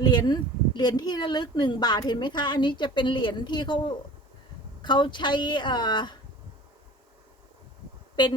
เหรียญเหรียญที่ระลึกหนึ่งบาทเห็นไหมคะ อันนี้จะเป็นเหรียญที่เขาเขาใช้เอ่อเป็น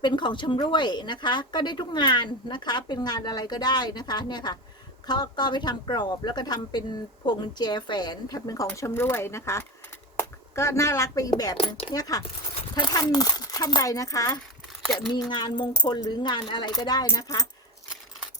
เป็นของชำรวยนะคะ ก็ได้ทุกงานนะคะ เป็นงานอะไรก็ได้นะคะ เนี่ยค่ะเขาก็ไปทำกรอบแล้วก็ทำเป็นพวงกุญแจแฝนทำเป็นของชำรวยนะคะ ก็น่ารักไปอีกแบบหนึ่งเนี่ยค่ะ ถ้าท่านท่านใดนะคะ จะมีงานมงคลหรืองานอะไรก็ได้นะคะ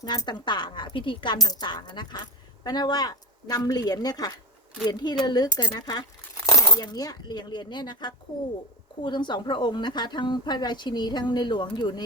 งานต่างๆอะพิธีการต่างๆอะนะคะเพราะนั้นว่านำเหรียญเนี่ยค่ะเหรียญที่ระลึกกันนะคะเนี่ยอย่างเงี้ยเหรียญเหรียญเนี่ยนะคะ คู่คู่ทั้งสองพระองค์นะคะ ทั้งพระราชินีทั้งในหลวงอยู่ใน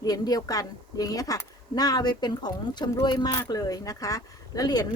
เหรียญเดียวกัน อย่างเงี้ยค่ะหน้าเอาไปเป็นของชำรวยมากเลยนะคะ แล้วเหรียญ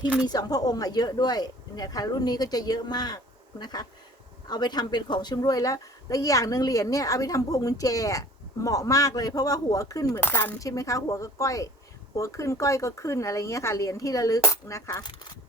ที่มีสองพระองค์อะเยอะด้วยเนี่ยค่ะรุ่นนี้ก็จะเยอะมากนะคะ เอาไปทำเป็นของชำรวยแล้ว แล้วอย่างหนึ่งเหรียญเนี่ยเอาไปทำพวงกุญแจเหมาะมากเลย เพราะว่าหัวขึ้นเหมือนกันใช่ไหมคะหัวก็ก้อย หัวขึ้นก้อยก็ขึ้นอะไรเงี้ยค่ะเหรียญที่ระลึกนะคะ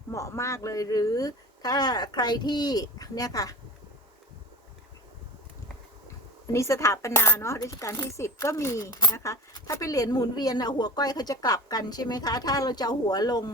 เหมาะมากเลยหรือถ้าใครที่เนี่ยค่ะอันนี้สถาปนาเนาะรัชกาลที่สิบก็มีนะคะ ถ้าเป็นเหรียญหมุนเวียนอะหัวก้อยเขาจะกลับกันใช่ไหมคะ ถ้าเราจะหัวลง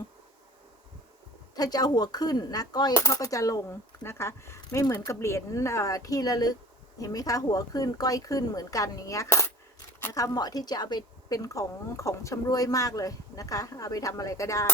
ถ้าจะหัวขึ้นนะก้อยเขาก็จะลงนะคะ ไม่เหมือนกับเหรียญที่ระลึกเห็นไหมคะ หัวขึ้นก้อยขึ้นเหมือนกันอย่างเงี้ยค่ะนะคะ เหมาะที่จะเอาไป เป็นของของชำรวยมากเลยนะคะ เอาไปทำอะไรก็ได้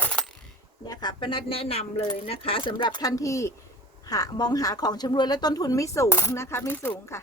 เนี่ยค่ะป้านัดแนะนำเลยนะคะสำหรับท่านที่หามองหาของชำรวยและต้นทุนไม่สูงนะคะ ไม่สูงค่ะ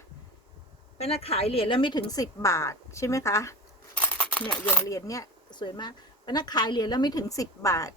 ป้านัดขายเหรียญแล้วไม่ถึงสิบบาทใช่ไหมคะเนี่ยอย่างเหรียญเนี่ยสวยมากป้านัดขายเหรียญแล้วไม่ถึงสิบบาท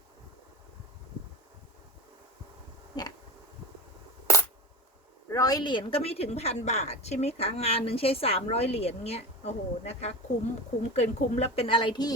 ร้อยเหรียญก็ไม่ถึงพันบาทใช่ไหมคะ งานหนึ่งใช้สามร้อยเหรียญเงี้ยโอ้โหนะคะ คุ้มคุ้มเกินคุ้มแล้วเป็นอะไรที่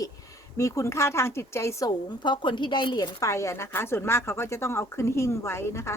มีคุณค่าทางจิตใจสูง เพราะคนที่ได้เหรียญไปอะนะคะ ส่วนมากเขาก็จะต้องเอาขึ้นหิ้งไว้นะคะ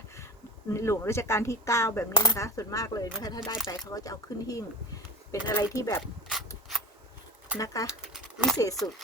หลวงรัชกาลที่เก้าแบบนี้นะคะ ส่วนมากเลยนะคะ ถ้าได้ไปเขาก็จะเอาขึ้นหิ้ง เป็นอะไรที่แบบนะคะ วิเศษสุด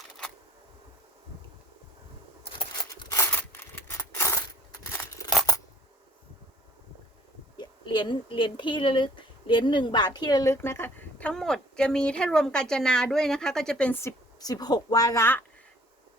เหรียญเหรียญที่ระลึกเหรียญหนึ่งบาทที่ระลึกนะคะ ทั้งหมดจะมีถ้ารวมกาญจนาด้วยนะคะ ก็จะเป็นสิบสิบหกวาระ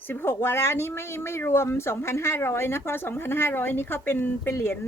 สิบหกวาระนี้ไม่ไม่รวมสองพันห้าร้อยนะเพราะสองพันห้าร้อยนี้เขาเป็นเป็นเหรียญ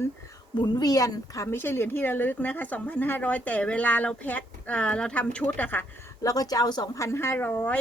หมุนเวียนค่ะ ไม่ใช่เหรียญที่ระลึกนะคะสองพันห้าร้อยแต่เวลาเราแพ็คเเราทำชุดอะค่ะเราก็จะเอาสองพันห้าร้อย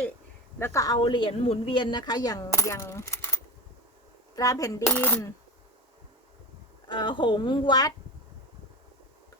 แล้วก็เอาเหรียญหมุนเวียนนะคะ อย่างอย่างตราแผ่นดินหงวัด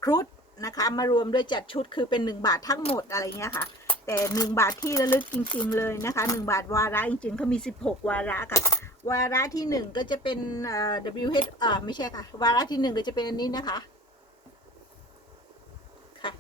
ครุฑนะคะมารวมด้วยจัดชุดคือเป็นหนึ่งบาททั้งหมดอะไรเงี้ยค่ะ แต่หนึ่งบาทที่ระลึกจริง ๆ เลยนะคะหนึ่งบาทวาระจริงๆเขามีสิบหกวาระค่ะ วาระที่หนึ่งก็จะเป็นเอ่อ WH เอ่อไม่ใช่ค่ะ วาระที่หนึ่งก็จะเป็นอันนี้นะคะค่ะ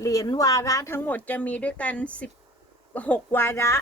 เหรียญวาระทั้งหมดจะมีด้วยกันสิบหกวาระ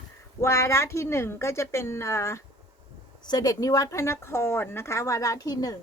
วาระที่หนึ่งก็จะเป็นเอ่อเสด็จนิวัตพระนครนะคะ วาระที่หนึ่ง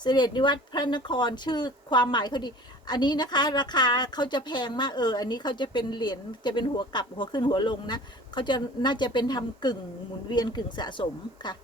เสด็จนิวัตรพระนครชื่อความหมายเขาดี อันนี้นะคะ ราคาเขาจะแพงมากเออ อันนี้เขาจะเป็นเหรียญจะเป็นหัวกลับหัวขึ้นหัวลงนะเขาจะน่าจะเป็นทำกึ่งหมุนเวียนกึ่งสะสมค่ะ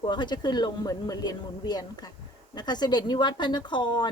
หัวเขาจะขึ้นลงเหมือนเหมือนเหรียญหมุนเวียนค่ะนะคะ เสด็จนิวัตรพระนคร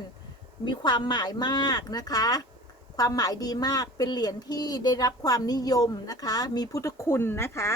มีความหมายมากนะคะ ความหมายดีมากเป็นเหรียญที่ได้รับความนิยมนะคะ มีพุทธคุณนะคะ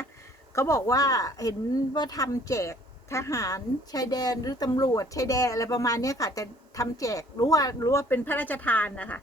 เขาบอกว่าเห็นว่าทำแจก ทหารชายแดนหรือตำรวจชายแดนอะไรประมาณนี้ค่ะแต่ทำแจกรู้ว่ารู้ว่าเป็นพระราชทานนะคะ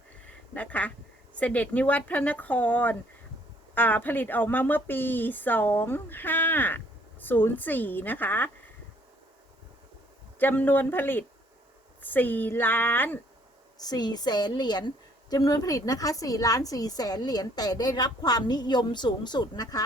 นะคะ เสด็จนิวัตพระนครผลิตออกมาเมื่อปีสองห้าศูนย์สี่นะคะจำนวนผลิตสี่ล้านสี่แสนเหรียญจำนวนผลิตนะคะสี่ล้านสี่แสนเหรียญแต่ได้รับความนิยมสูงสุดนะคะ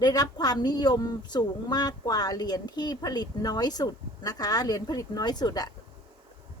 ได้รับความนิยมสูงมากกว่าเหรียญที่ผลิตน้อยสุดนะคะ เหรียญผลิตน้อยสุดอะ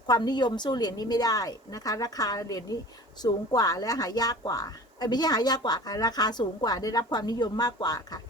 ความนิยมสู้เหรียญนี้ไม่ได้นะคะ ราคาเหรียญนี้สูงกว่าและหายากกว่าไม่ใช่หายากกว่าค่ะ ราคาสูงกว่าได้รับความนิยมมากกว่าค่ะ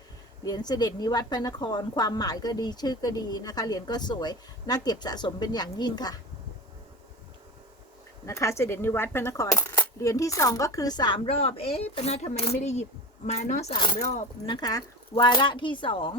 เหรียญเสด็จนิวัตพระนคร ความหมายก็ดีชื่อก็ดีนะคะเหรียญก็สวยน่าเก็บสะสมเป็นอย่างยิ่งค่ะนะคะ เสด็จนิวัตพระนครเหรียญที่สองก็คือสามรอบเอ๊ะปนาทำไมไม่ได้หยิบ มาเนอกสามรอบนะคะ วาระที่สอง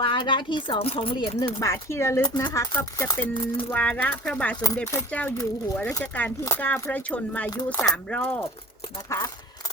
วาระที่สองของเหรียญหนึ่งบาทที่ระลึกนะคะ ก็จะเป็นวาระพระบาทสมเด็จพระเจ้าอยู่หัวรัชกาลที่เก้าพระชนมายุสามรอบนะคะ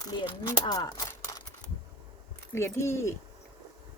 เหรียญเอ่อเหรียญที่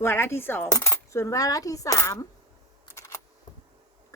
วาระที่สองส่วนวาระที่สาม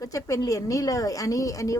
ก็จะเป็นเหรียญนี่เลย อันนี้อันนี้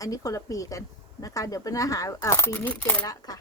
อันนี้คนละปีกันนะคะ เดี๋ยวเป็นอาหารอ่าปีนี้เจอละค่ะ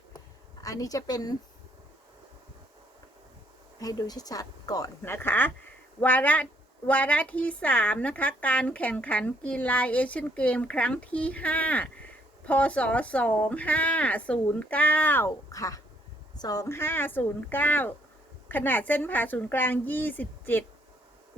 อันนี้จะเป็น ให้ดูชัดๆก่อนนะคะ วาระวาระที่สามนะคะ การแข่งขันกีฬาเอเชียนเกมครั้งที่ห้าพศสองห้าศูนย์เก้าค่ะสองห้าศูนย์เก้าขนาดเส้นผ่าศูนย์กลางยี่สิบเจ็ด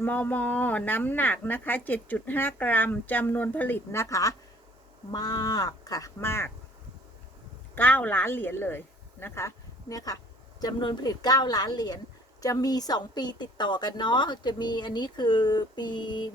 มม น้ำหนักนะคะเจ็ดจุดห้ากรัมจำนวนผลิตนะคะ มากค่ะ มากเก้าล้านเหรียญเลยนะคะ เนี่ยค่ะจำนวนผลิตเก้าล้านเหรียญ จะมีสองปีติดต่อกันเนาะจะมีอันนี้คือปี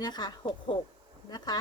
นะคะหกหกนะคะ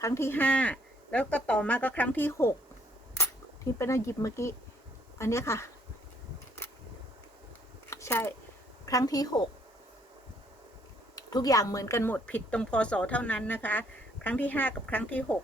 ครั้งที่ห้าแล้วก็ต่อมาก็ครั้งที่หกที่เป็นหยิบเมื่อกี้ อันเนี้ยค่ะ ใช่ครั้งที่หกทุกอย่างเหมือนกันหมดผิดตรงพศเท่านั้นนะคะ ครั้งที่ห้ากับครั้งที่หก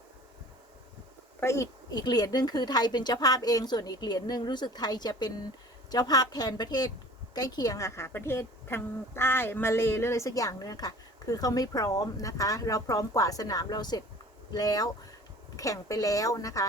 เพราะอีกอีกเหรียญหนึ่งคือไทยเป็นเจ้าภาพเองส่วนอีกเหรียญหนึ่งรู้สึกไทยจะเป็นเจ้าภาพแทนประเทศ ใกล้เคียงอะค่ะ ประเทศทางใต้มาเลหรืออะไรสักอย่างเนี่ยค่ะ คือเขาไม่พร้อมนะคะ เราพร้อมกว่าสนามเราเสร็จแล้ว แข่งไปแล้วนะคะ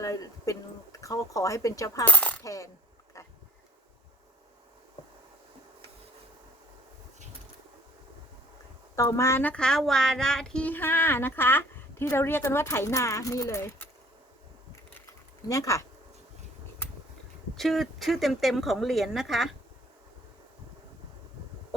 เลยเป็นเขาขอให้เป็นเจ้าภาพแทนค่ะต่อมานะคะ วาระที่ห้านะคะ ที่เราเรียกกันว่าไถนานี่เลย เนี่ยค่ะชื่อชื่อเต็มๆของเหรียญนะคะ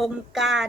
องค์การ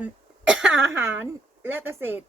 อาหารและเกษตร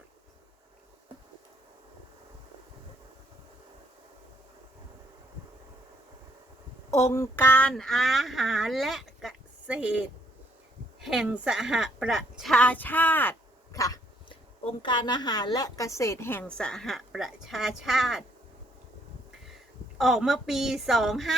องค์การอาหารและเกษตร แห่งสหประชาชาติค่ะ องค์การอาหารและเกษตรแห่งสหประชาชาติ ออกมาปี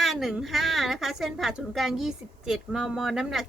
2515 นะคะ เส้นผ่าศูนย์กลาง 27 มม น้ำหนัก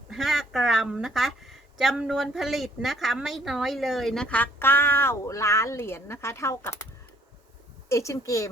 7.5 กรัมนะคะจำนวนผลิตนะคะไม่น้อยเลยนะคะ 9 ล้านเหรียญนนะคะ เท่ากับเอเชียนเกม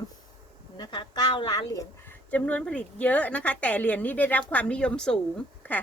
นะคะ 9 ล้านเหรียญจำนวนผลิตเยอะนะคะ แต่เหรียญนี้ได้รับความนิยมสูงค่ะ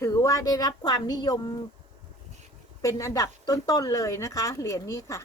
ถือว่าได้รับความนิยมเป็นอันดับต้นๆเลยนะคะ เหรียญนี้ค่ะ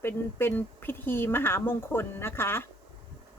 เป็นเป็นพิธีมหามงคลนะคะ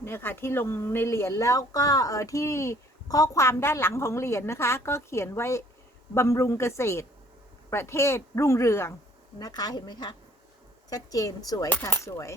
เนี่ยค่ะที่ลงในเหรียญแล้วก็เออที่ข้อความด้านหลังของเหรียญนะคะ ก็เขียนไว้บำรุงเกษตร ประเทศรุ่งเรืองนะคะเห็นไหมคะ ชัดเจนสวยค่ะสวย